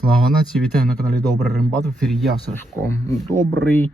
Слава нації, вітаю на каналі Добрий Римбат. В ефірі я Сашко. Добрий,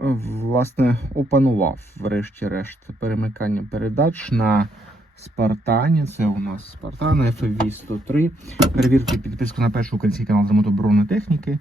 е, власне, опанував, врешті-решт, перемикання передач на Спартані. Це у нас Спартан FV 103. Перевірте підписку на перший український канал з мотобронетехніки.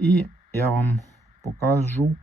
І я вам покажу,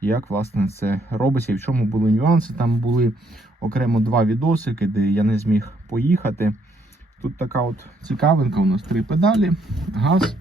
як власне це робиться і в чому були нюанси. Там були окремо два відосики, де я не зміг поїхати. Тут така от цікавинка, у нас три педалі, газ,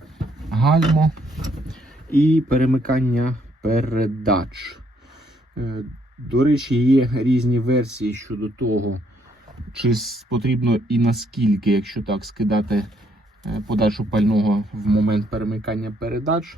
гальмо і перемикання передач. Е, До речі, є різні версії щодо того, чи потрібно і наскільки, якщо так, скидати е, подачу пального в момент перемикання передач.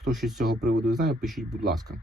Хто щось з цього приводу знає, пишіть, будь ласка.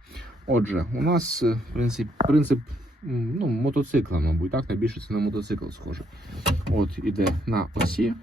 Отже, у нас е, принцип, принцип ну, мотоцикла, мабуть, так, найбільше це на мотоцикл схоже. От іде на осі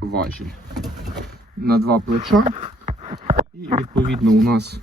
важіль на два плеча. І відповідно у нас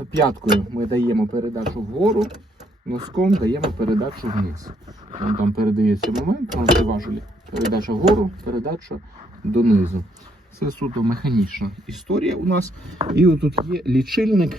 п'яткою ми даємо передачу вгору, носком даємо передачу вниз. Вон там передається момент, це важелі. Передача вгору, передача донизу. Це суто механічна історія у нас. І отут є лічильник,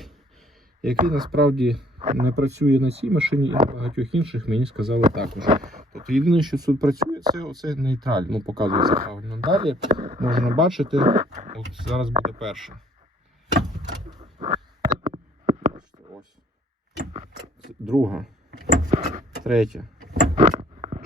який насправді не працює на цій машині і на багатьох інших мені сказали також. Тобто єдине, що тут працює, це оце нейтраль. Ну, показується правильно. Далі можна бачити, от зараз буде перша. Ось. Друга, третя,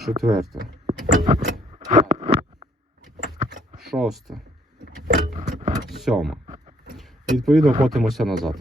четверта, шоста, сьома. Відповідно, котимося назад.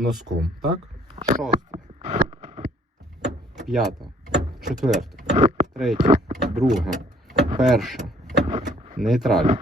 Носком, так? Шоста, п'ята, четверта, третя, друга, перша, нейтраль.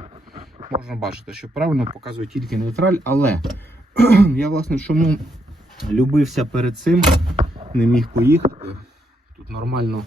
Можна бачити, що правильно показує тільки нейтраль, але я, власне, чому любився перед цим, не міг поїхати. Тут нормально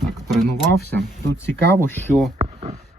так тренувався. Тут цікаво, що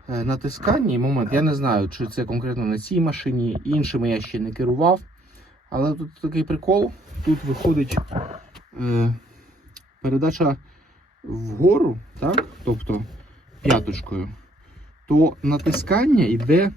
е, натискання момент, я не знаю, чи це конкретно на цій машині, іншими я ще не керував. Але тут такий прикол. Тут виходить е, передача вгору, так? тобто п'яточкою, то натискання йде,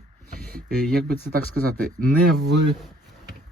е, як би це так сказати, не в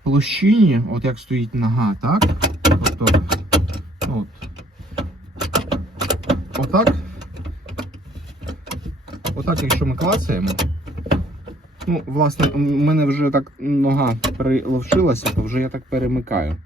площині, от як стоїть нога, так? Тобто, от. Отак. Отак, якщо ми клацаємо. Ну, власне, у мене вже так нога приловчилася, то вже я так перемикаю.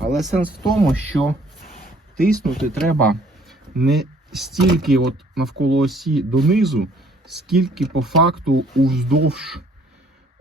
Але сенс в тому, що тиснути треба не стільки от навколо осі донизу, скільки по факту уздовж,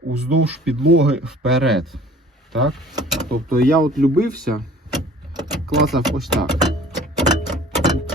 уздовж підлоги вперед. Так? Тобто я от любився, клацав ось так.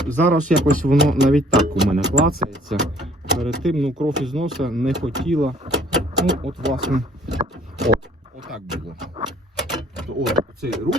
Зараз якось воно навіть так у мене клацається. Перед тим ну, кров із носа не хотіла. Ну, от, власне, от, отак було. То от цей рух,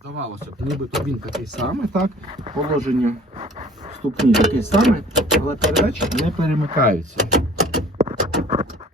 здавалося б, нібито він такий самий, так? Положення ступні таке саме, але передачі не перемикаються.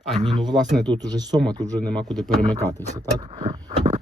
А, ні, ну власне тут уже сома, тут вже нема куди перемикатися, так?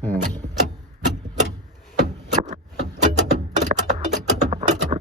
От.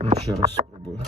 Ну, ще раз спробую.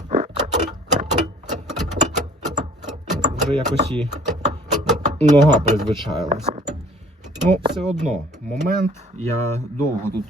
Вже якось і нога призвичаїлася. Ну, все одно, момент, я довго тут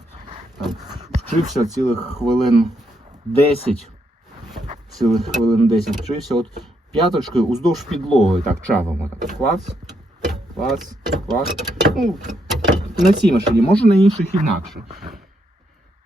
вчився цілих хвилин 10. Цілих хвилин 10 вчився. От п'яточкою уздовж підлоги так чавимо. Так, клац, клац, клац. Ну, на цій машині, може на інших інакше.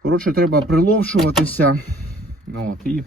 Коротше, треба приловшуватися. Ну, от, і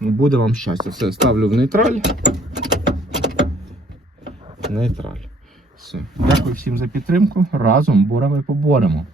буде вам щастя. Все, ставлю в нейтраль. Нейтраль. Все. Дякую всім за підтримку. Разом і поборемо.